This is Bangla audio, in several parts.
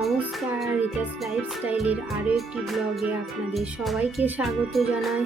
নমস্কার, রিতাস লাইফস্টাইলের আরও একটি ব্লগে আপনাদের সবাইকে স্বাগত জানাই।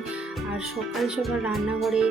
আর সকাল সকাল রান্নাঘরে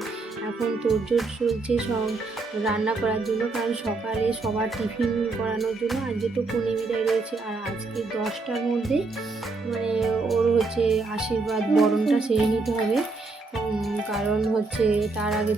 এখন তোড়জোড় চলছে সব রান্না করার জন্য, কারণ সকালে সবার টিফিন করানোর জন্য আজকে তো পুনে বিদায় রয়েছে, আর আজকে দশটার মধ্যে মানে ওর হচ্ছে আশীর্বাদ বরণটা সেরে নিতে হবে। কারণ হচ্ছে তার আগে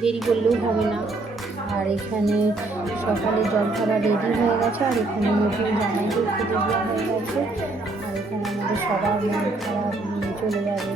দেরি করলেও হবে না। আর এখানে সকালে জলখাবার রেডি হয়ে গেছে, আর এখানে নতুন জামাইদের খুঁজে দেওয়া হয়ে গেছে। আর এখানে আমাদের সবার মন খারাপ নিয়ে চলে যাবে।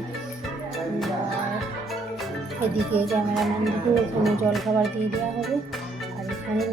এদিকে ক্যামেরাম্যানদেরকেও এখানে জলখাবার দিয়ে দেওয়া হবে। আর এখানে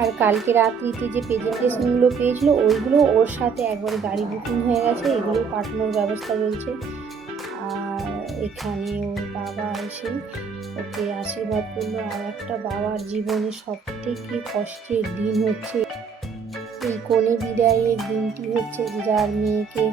আর কালকে রাত্রিতে যে প্রেজেন্টেশনগুলো পেয়েছিলো, ওইগুলো ওর সাথে একবারে গাড়ি বুকিং হয়ে গেছে। এগুলো পাঠানোর ব্যবস্থা চলছে আর এখানে ওর বাবা এসে ওকে আশীর্বাদ করল। আর একটা বাবার জীবনে সব থেকে কষ্টের দিন হচ্ছে? এই কনে বিদায়ের দিনটি হচ্ছে যার মেয়েকে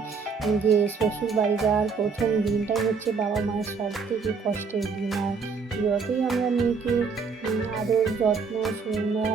যে শ্বশুর বাড়ি যাওয়ার প্রথম দিনটাই হচ্ছে বাবা মায়ের সব থেকে কষ্টের দিন। আর যতই আমরা মেয়েকে আদর, যত্ন, সুন্দর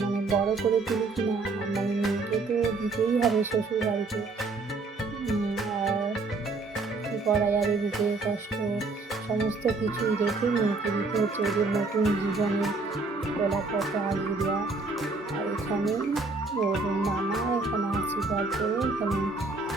মানে বড় করে তুলি কিনা মানে মেয়েকে তো দিতেই হবে শ্বশুর বাড়িতে কী করা যাবে বুকে কষ্ট, সমস্ত কিছুই রেখে মেয়েকে দিতে হচ্ছে ওদের নতুন জীবনের গোলাপথে আগিয়ে দেওয়া আর এখানে ওর মামা এখানে আশীর্বাদ করে এখানে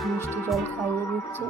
মিষ্টি জল খাইয়ে দিচ্ছে।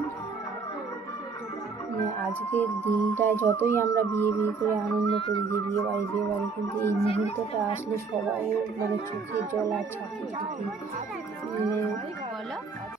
মানে আজকের দিনটা যতই আমরা বিয়ে বিয়ে করে আনন্দ করি যে বিয়ে বাড়ি বিয়ে বাড়ি, কিন্তু এই মুহূর্তটা আসলে সবাই মানে চোখের জল আর ছাপে মানে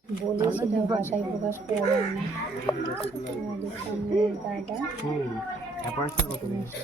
বলে সেটা ভাষায় প্রকাশ করা যায় না আমাদের সামনে দাদা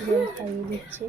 জল খাইয়ে দিচ্ছে।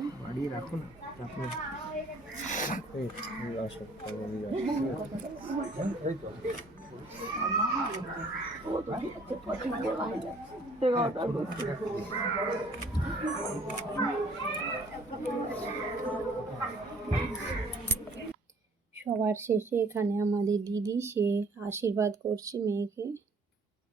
সবার শেষে এখানে আমাদের দিদি সে আশীর্বাদ করছে মেয়েকে।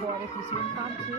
পরে কিছু কাঁদছে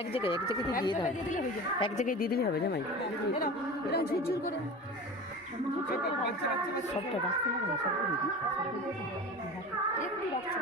এক জায়গায় এক জায়গায় দিয়ে দাও এক জায়গায় দিয়ে দিলে হবে জামাই সবটা রাখতে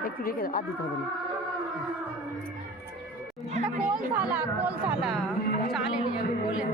একটু রেখে আর দিতে হবে না। কোল থালা কোল থালা। চালে নিয়ে যাবে কোলে।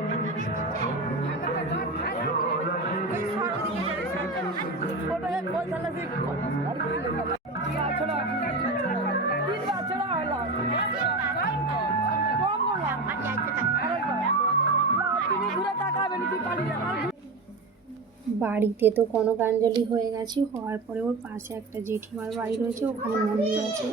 বাড়িতে তো কনকাঞ্জলি হয়ে গেছে হওয়ার পরে ওর পাশে একটা জেঠিমার বাড়ি রয়েছে ওখানে মন্দির আছে।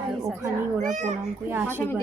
আর ওখানেই ওরা প্রণাম করে আশীর্বাদ।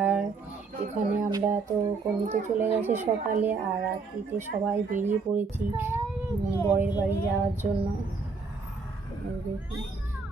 আর এখানে আমরা তো কর্মীতে চলে গেছে সকালে আর রাত্রিতে সবাই বেরিয়ে পড়েছি বরের বাড়ি যাওয়ার জন্য। দেখুন।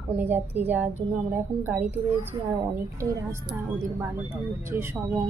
কনে যাত্রী যাওয়ার জন্য আমরা এখন গাড়িতে রয়েছি আর অনেকটাই রাস্তা। ওদের বাড়িতে হচ্ছে সবং।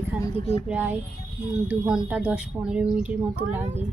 এখান থেকে প্রায় দু ঘণ্টা দশ পনেরো মিনিটের মতো লাগে।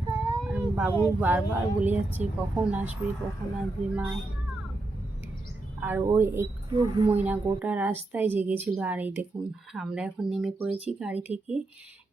বাবু বারবার বলে যাচ্ছে, কখন আসবে কখন আসবে মা? আর ও একটুও ঘুমোয় না, গোটা রাস্তায় জেগেছিল। আর এই দেখুন, আমরা এখন নেমে পড়েছি গাড়ি থেকে।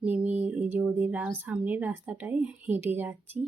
নেমে এই যে ওদের সামনের রাস্তাটায় হেঁটে যাচ্ছি।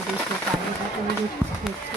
দেশে কালী কাটানো হচ্ছে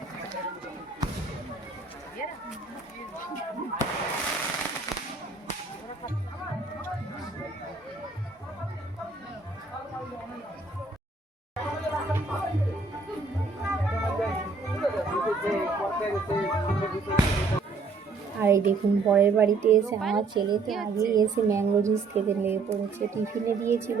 আর এই দেখুন, পরের বাড়িতে এসে আমার ছেলে তো আগেই এসে ম্যাঙ্গো জুস খেতে লেগে পড়েছে। টিফিনে দিয়েছিল।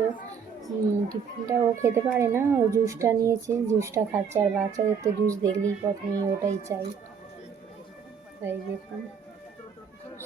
টিফিনটা ও খেতে পারে না, ও জুসটা নিয়েছে জুসটা খাচ্ছে। আর বাচ্চাদের তো জুস দেখলেই প্রথমেই ওটাই চাই। তাই দেখুন,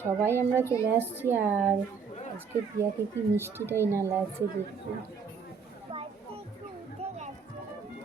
সবাই আমরা চলে আসছি। আর আজকে প্রিয়াকে কি মিষ্টিটাই না লাগছে দেখতে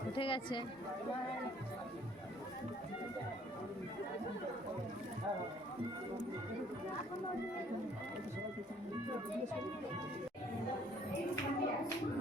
উঠে গেছে।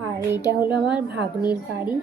আর এইটা হলো আমার ভাগ্নির বাড়ি,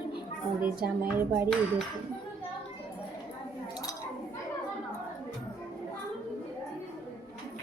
আমাদের জামাইয়ের বাড়ি দেখুন।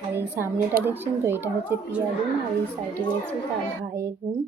আর এই সামনেটা দেখছেন তো, এটা হচ্ছে পিয়া রুম, আর এই সাইডে রয়েছে তার ভাইয়ের রুম।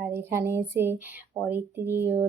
আর এখানে এসে অরিত্রী ও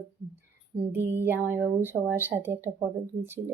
দিদি জামাইবাবু সবার সাথে একটা ফটো তুলছিল।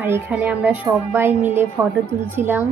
আর এখানে আমরা সবাই মিলে ফটো তুলছিলাম।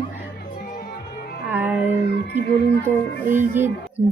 বলুন তো, এই যে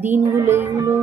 দিনগুলো, এইগুলো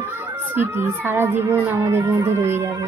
স্মৃতি সারা জীবন আমাদের মধ্যে রয়ে যাবে।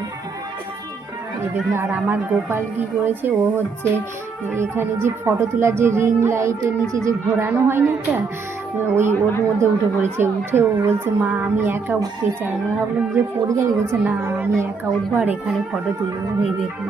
দেখুন, আর আমার গোপাল কি করেছে? ও হচ্ছে এখানে যে ফটো তোলার যে রিং লাইটের নিচে যে ঘোরানো হয় না একটা, ওই ওর মধ্যে উঠে পড়েছে। উঠে ও বলছে, মা, আমি একা উঠতে চাই। না ভাবলাম, যে পড়ে যাবি? বলছে, না, আমি একা উঠবো আর এখানে ফটো তুলবো। এই দেখুন।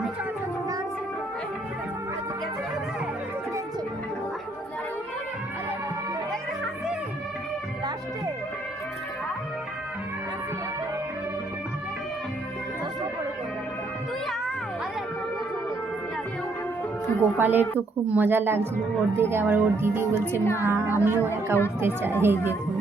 গোপালের তো খুব মজা লাগছিল। ওর দিকে আবার ওর দিদি বলছে, মা, আমিও একা উঠতে চাই। এই দেখুন,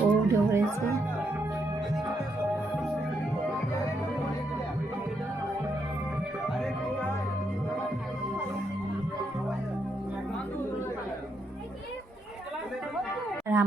ও উঠে পড়েছে।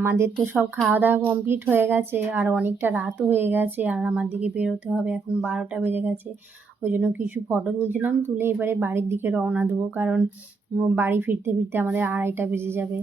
আমাদের তো সব খাওয়া দাওয়া কমপ্লিট হয়ে গেছে, আর অনেকটা রাতও হয়ে গেছে, আর আমার দিকে বেরোতে হবে, এখন বারোটা বেজে গেছে। ওই জন্য কিছু ফটো তুলছিলাম, তুলে এবারে বাড়ির দিকে রওনা দেবো, কারণ বাড়ি ফিরতে ফিরতে আমাদের আড়াইটা বেজে যাবে।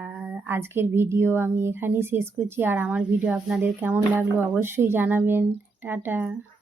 আর আজকের ভিডিও আমি এখানেই শেষ করছি, আর আমার ভিডিও আপনাদের কেমন লাগল অবশ্যই জানাবেন। টাটা।